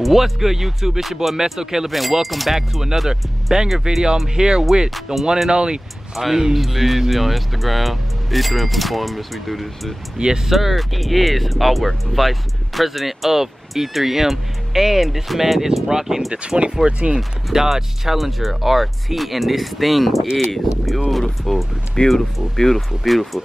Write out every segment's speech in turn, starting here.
What's good YouTube? It's your boy Mezzo Caleb and welcome back to another banger video. I'm here with the one and only I am Sleazy on Instagram. E3M Performance, we do this shit. Yes sir, he is our vice president of E3M and this man is rocking the 2014 Dodge Challenger RT and this thing is beautiful, beautiful, beautiful, beautiful.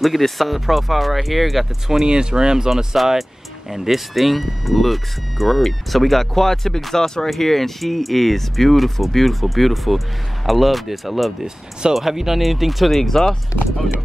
Look at this solid profile right here. Got the 20 inch rims on the side and this thing looks great. So we got quad tip exhaust right here and she is beautiful beautiful beautiful. I love this i love this. So have you done anything to the exhaust? Oh yeah.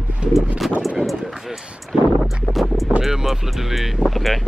Muffler delete. Okay.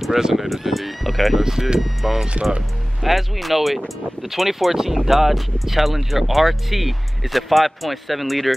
Resonator delete. Okay. That's it. Bone stock as we know it the 2014 dodge challenger rt is a 5.7 liter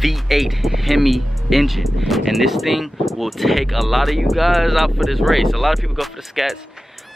v8 hemi engine. And this thing will take a lot of you guys out for this race. A lot of people go for the scats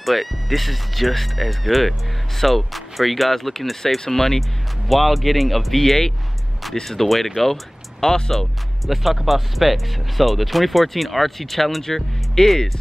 but this is just as good. So for you guys looking to save some money while getting a v8 this is the way to go. Also let's talk about specs. So the 2014 rt challenger is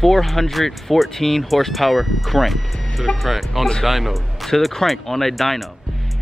414 horsepower crank. To the crank on the dyno. To the crank on a dyno.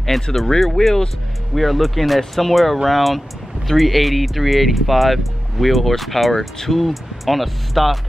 And to the rear wheels we are looking at somewhere around 380 385 wheel horsepower two on a stock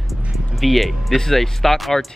v8 this is a stock rt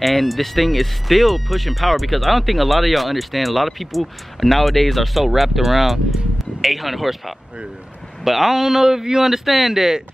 and this thing is still pushing power because i don't think a lot of y'all understand. A lot of people nowadays are so wrapped around 800 horsepower. Yeah. but i don't know if you understand that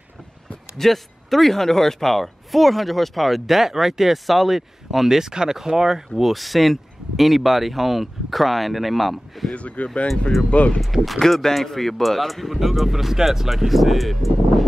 just 300 horsepower 400 horsepower that right there solid on this kind of car will send anybody home crying than their mama. It is a good bang for your buck. Good bang for your buck. A lot of people do go for the scats, like he said,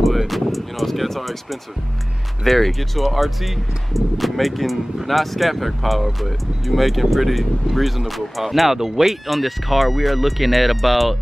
but you know, scats are expensive. Very. You get to an RT, you're making not scat pack power, but you're making pretty reasonable power. Now the weight on this car, we are looking at about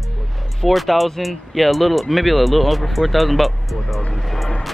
4,000, yeah, a little, maybe a little over 4,000, about 4,000.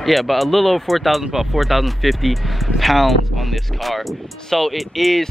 Yeah, about a little over 4,000, about 4,050 pounds on this car. So it is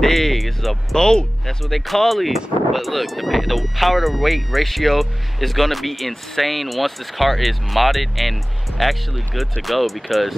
big. This is a boat. That's what they call these. But look, the, the power to weight ratio is gonna be insane once this car is modded and actually good to go because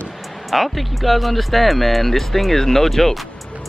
I don't think you guys understand, man. This thing is no joke.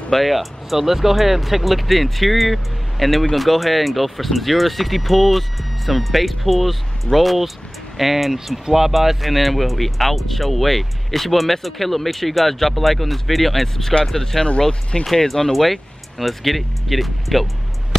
But yeah, so let's go ahead and take a look at the interior and then we're gonna go ahead and go for some 0 to 60 pulls, some base pulls, rolls, and some flybys and then we'll be out your way. It's your boy mezzo caleb make sure you guys drop a like on this video and subscribe to the channel. Road to 10k is on the way and let's get it get it go.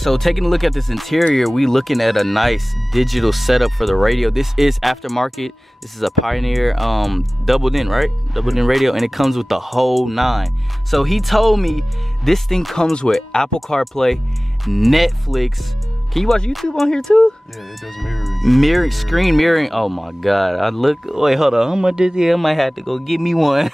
So taking a look at this interior we looking at a nice digital setup for the radio. This is aftermarket. This is a pioneer um double DIN right? Double DIN radio and it comes with the whole nine. So he told me this thing comes with apple carplay netflix can you watch YouTube on here too? Yeah, it does mirroring. Mirror, screen mirroring. Oh my God. I look, wait, hold on. How much did I might have to go get me one.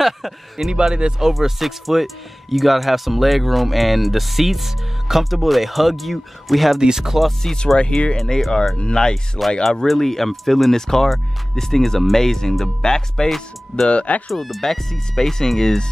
Anybody that's over six foot, you gotta have some leg room and the seats comfortable. They hug you. We have these cloth seats right here and they are nice. Like I really am feeling this car. This thing is amazing. The back space, the actual, the back seat spacing is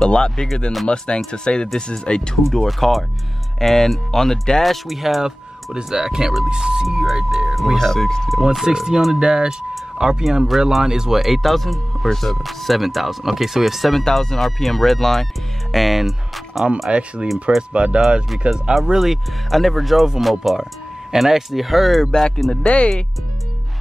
a lot bigger than the Mustang to say that this is a two door car. And on the dash, we have what is that? I can't really see right there. We have 160 on the dash. RPM red line is what, 8,000 or 7,000? okay, so we have 7,000 RPM red line and I'm actually impressed by Dodge because I really, I never drove a Mopar. And I actually heard back in the day,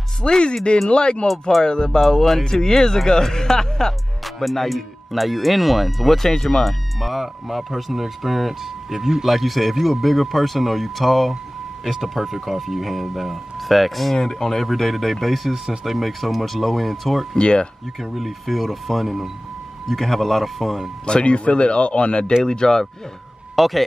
Sleazy didn't like Mopar about one, two years ago. but now you, now you in one. So what changed your mind? My my personal experience, if you like you said, if you a bigger person or you tall, it's the perfect car for you, hands down. Facts. And on an every day-to-day basis, since they make so much low-end torque, yeah, you can really feel the fun in them. You can have a lot of fun. Like so do you feel it on a daily drive? Yeah. Okay,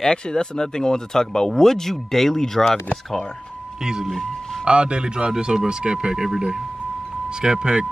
actually, that's another thing I wanted to talk about. Would you daily drive this car? Easily. I'll daily drive this over a Scat Pack every day. Scat Pack,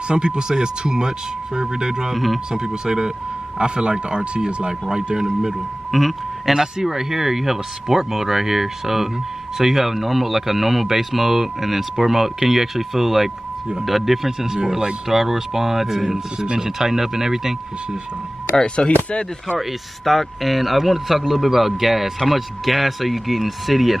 some people say it's too much for everyday driving. Mm -hmm. Some people say that. I feel like the RT is like right there in the middle. Mm -hmm. And I see right here, you have a sport mode right here. So mm -hmm. so you have normal, like a normal base mode and then sport mode. Can you actually feel like yeah. the difference in sport, yes. like throttle response yeah, and suspension so. tighten up and everything? So. All right, so he said this car is stock and I wanted to talk a little bit about gas. How much gas are you getting city and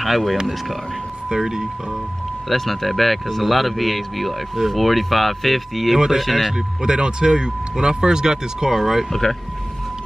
highway on this car? 35. That's not that bad because a lot of V8s be like yeah. 45, 50. And what they, actually, what they don't tell you, when I first got this car, right? Okay.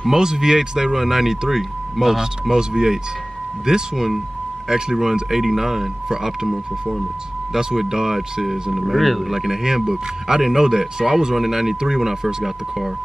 most V8s they run 93. Most Uh-huh. most V8s. This one actually runs 89 for optimum performance. That's what Dodge says in the manual, Really? like in the handbook. I didn't know that, so I was running 93 when I first got the car,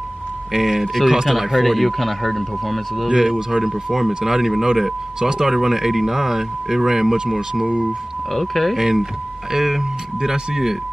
and it so cost kind of like hurt 40. it. You kind of hurt in performance a little yeah, bit. it was hurting performance, and I didn't even know that. So I started running 89. It ran much more smooth, Okay. and uh, did I see it?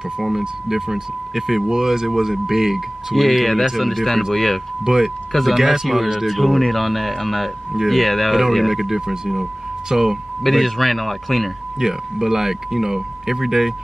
Performance difference. If it was, it wasn't big. To yeah, where you can yeah, that's tell the difference. understandable. Yeah, But because the gas mileage did tune it on that, on that. Yeah, Yeah, that it don't really yeah. make a difference, you know. So, But it just ran a lot cleaner. yeah, but like you know, every day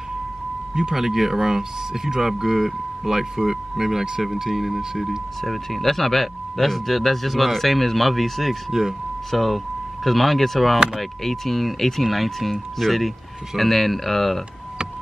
you probably get around if you drive good, light foot, maybe like 17 in the city. 17. That's not bad. That's Yeah. ju- that's just about the same as my V6. Yeah, So, cause mine gets around like 18, 18, 19 Yeah, city, sure. and then uh,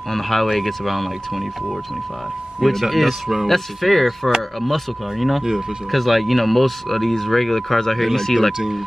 on the highway it gets around like 24, 25, Yeah, which that- is that's that's fair for a muscle car, you know. yeah, for sure. Cause like you know most of these regular cars out here, They're you like see like 13,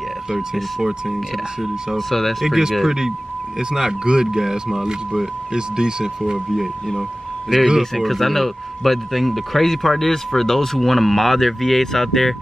yeah, 13, it's- 14 to yeah. the city. So, So that's it gets good. pretty. It's not good gas mileage, but it's decent for a V8. You know, it's very decent because I V8. know but the thing the crazy part is for those who want to mod their v8s out there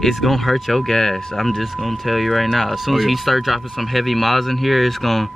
it's gonna hurt your gas i'm just gonna tell you right now as soon Oh, as yeah. you start dropping some heavy mods in here it's gonna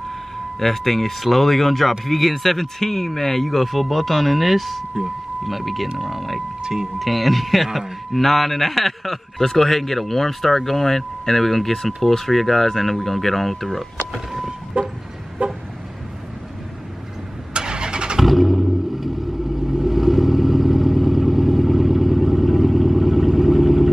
that thing is slowly gonna drop. If you getting 17 man you go full bolt on in this Yeah, you might be getting around like 10. 10 Nine. nine and a half. Let's go ahead and get a warm start going and then we're gonna get some pulls for you guys and then we're gonna get on with the road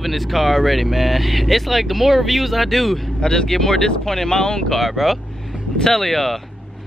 loving this car already, man. It's like the more reviews I do, I just get more disappointed in my own car, bro. I'm telling y'all.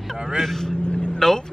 Y'all ready? Nope.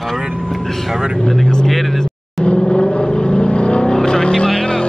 Y'all ready? Y'all ready? That nigga scared of this. I'm gonna try to keep my head up.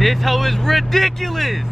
This hoe is ridiculous.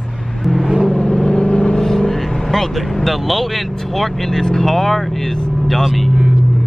Bro, the, the low end torque in this car is dummy.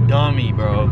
Dummy, bro.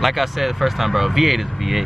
Like I said the first time, bro, V8 is V8.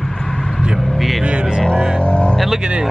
Yeah, V8 is V8. And look at this.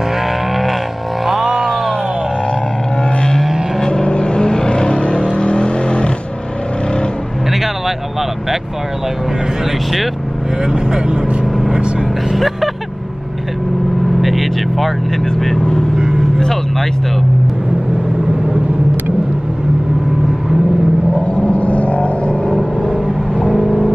Oh. And they got a, like, a lot of backfire, like, when they shift. Yeah, look, look, that's it. the engine farting in this bit. This hoe's nice though.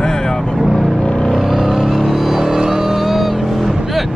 Yeah, y'all, but Good.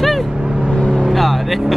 Shit. God damn.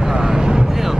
God damn.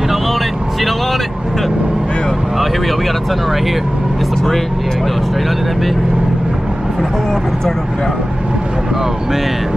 She don't want it. She don't want it. hell no. Oh, here we go. We got a tunnel right here. It's the bridge. Yeah, go straight under that bit. No one can turn up and. Oh man.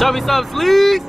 Show me some sleeves.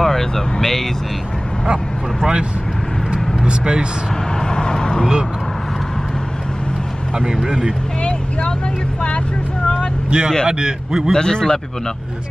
car is amazing. Oh, for the price, the space, the look. I mean, really. Hey, y'all know your flashers are on? Yeah, yeah. I did. We, we, That's we just to let people know. Yes.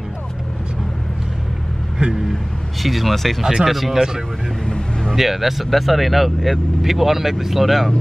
She just want to say some shit because she knows. So she... Them, you know? Yeah, that's that's how they know. It, people automatically slow down.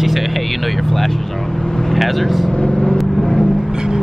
She said, "Hey, you know your flashers are on. Hazards."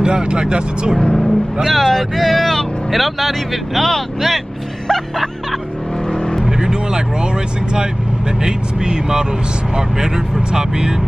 Just, uh, That's God the tour. damn. And I'm not even, oh, that. If you're doing like roll racing type, the eight speed models are better for top end.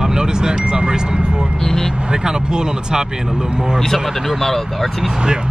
I've noticed that because I've raced them before. mm-hmm. They kind of pull on the top end a little more. You talking about the newer model of the RTs? Yeah.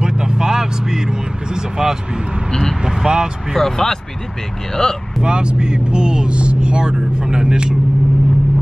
But the five speed one, because this is a five speed. Mm-hmm. The five speed For a one, five speed, this big get up. five speed pulls harder from the initial.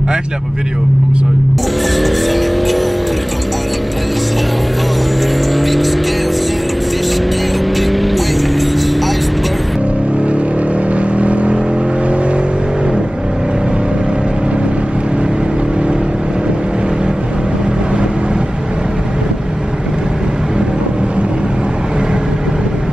I actually have a video. I'm gonna show you.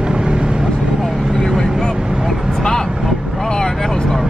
When you wake up on the top, oh god, that whole start.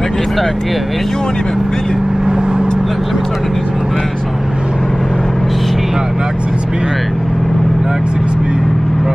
That It start, yeah. and It's, you won't even feel it. Let, let me turn the digital dash on. shit. Nah, now I can see the speed. Right. Now I can see the speed, bro.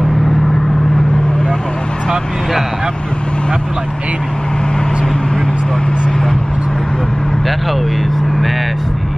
That whole on the top end, Yeah. after after like 80, so when you really start to see that whole just wake up. That hoe is nasty.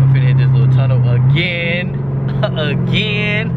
I'm finna hit this little tunnel again. again.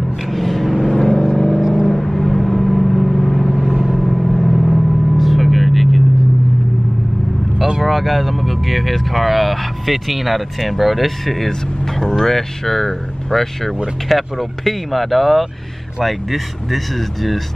It's fucking ridiculous. Overall, guys, I'm gonna go give his car a 15 out of 10, bro. This is pressure. Pressure with a capital P, my dog. Like, this, this is just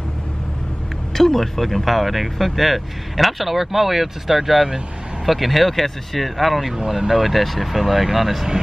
too much fucking power, nigga. Fuck that. And I'm trying to work my way up to start driving fucking Hellcats and shit. I don't even want to know what that shit feel like, honestly. So,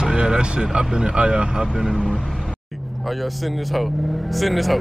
so yeah, that shit. I've been in. I, yeah, I've been in one. Oh yeah, sit in this hoe. In this hoe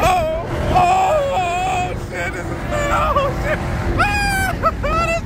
oh, oh, shit, this is bad. Oh, shit. Ah, this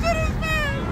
shit is bad.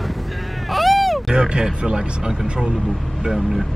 Hellcat feel like it's uncontrollable damn near.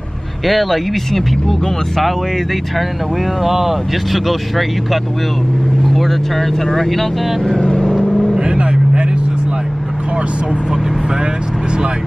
Yeah, like you be seeing people going sideways, they turning the wheel uh, just to go straight. You cut the wheel quarter turn to the right, you know what I'm saying? Man, not even that. It's just like the car's so fucking fast. It's like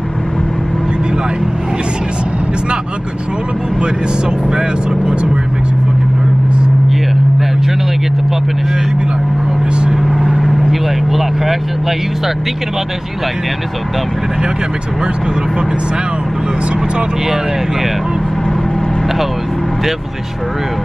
you be like, it's it's, it's not uncontrollable, but it's so fast to the point to where it makes you fucking nervous. Yeah, that adrenaline get to pumping and Yeah, shit. you be like, bro, this shit. You like, will I crash it? Like you start thinking about that shit, you like, damn, this is so And then the Hellcat makes it worse because of the fucking sound, the little supercharger. Yeah, that- like, yeah. "Oh." That is devilish for real.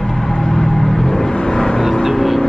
Let's do it.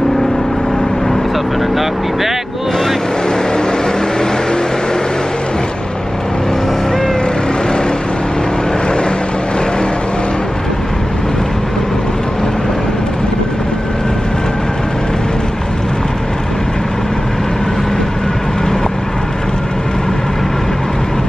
What's up, finna knock me back, boy?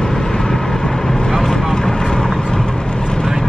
That was about 90.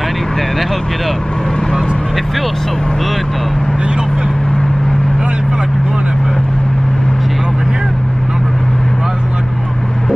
90, damn, that hoe get up. It feels so good though. Then you don't feel it. You don't even feel like you're going that fast. But Shit. over here, number rising like a motherfucker.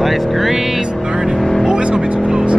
Lights It's green. 30. Oh, it's gonna be too close.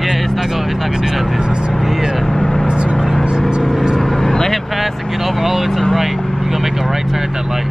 Yeah, it's not gonna, it's not gonna do nothing. It's too close. Yeah. It's too close. It's too close. Let him pass and over all the way to the right. You gonna make a right turn at that light.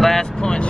Last punch.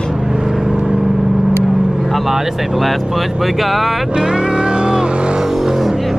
I lied, this ain't the last punch, but god damn! Yeah.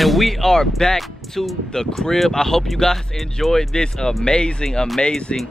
And we are back to the crib. I hope you guys enjoyed this amazing, amazing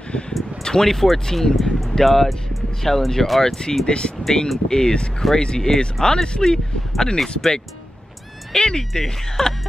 2014 Dodge Challenger RT. This thing is crazy. It is honestly, I didn't expect anything.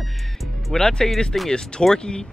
when I tell you this thing is torquey,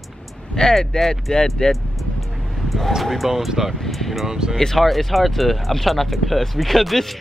that that that that To be bone stock. You know what I'm saying? it's hard it's hard to i'm trying not to cuss because this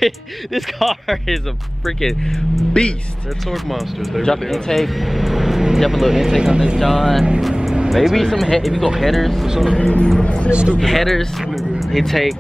this car is a freaking beast They're torque monsters. They drop really an are. intake drop a little intake on this john maybe some he- if you go headers Stupid. headers intake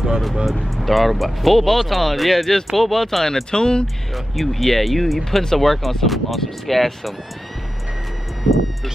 Thought about it. throttle bar full bolt on. yeah just full bolt-on and a tune Yeah. you yeah you you putting some work on some on some scat some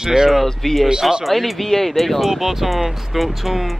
barrels v8 For shit uh, any You- v8 they you full go bolt on, tune,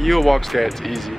you'll walk scats easy.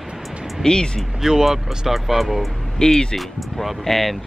easy You'll walk a stock 50 easy probably. and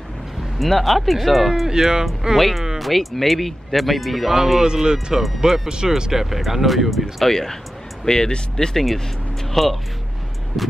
no i think so Eh, yeah. wait uh, wait maybe that might be The 50 only is a little tough, but for sure scat pack. I know you'll be the scat Oh yeah, but yeah, this this thing is tough.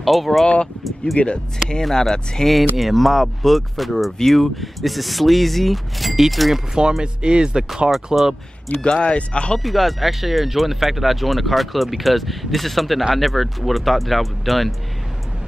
overall you get a 10 out of 10 in my book for the review this is sleazy e3m performance is the car club you guys i hope you guys actually are enjoying the fact that i joined the car club because this is something that i never would have thought that i would have done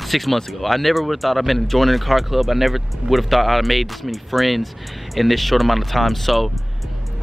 six months ago i never would have thought i've been joining a car club i never would have thought i'd made this many friends in this short amount of time so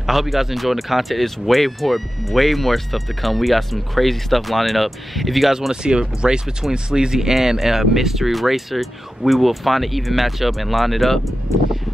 I hope you guys enjoying the content. It's way more, way more stuff to come. We got some crazy stuff lining up. If you guys want to see a race between Sleazy and a mystery racer, we will find an even matchup and line it up.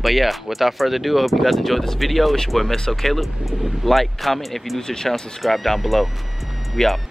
But yeah, without further ado, I hope you guys enjoyed this video. It's your boy Mezzo Caleb. Like, comment, if you're new to the channel, subscribe down below. We out.